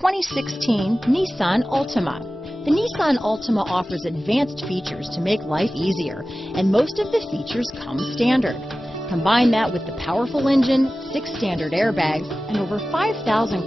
2016 Nissan Altima. The Nissan Altima offers advanced features to make life easier, and most of the features come standard. Combine that with the powerful engine, six standard airbags, and over 5,000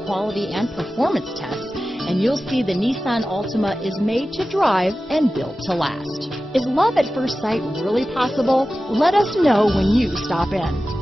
quality and performance tests, and you'll see the Nissan Altima is made to drive and built to last. Is love at first sight really possible? Let us know when you stop in.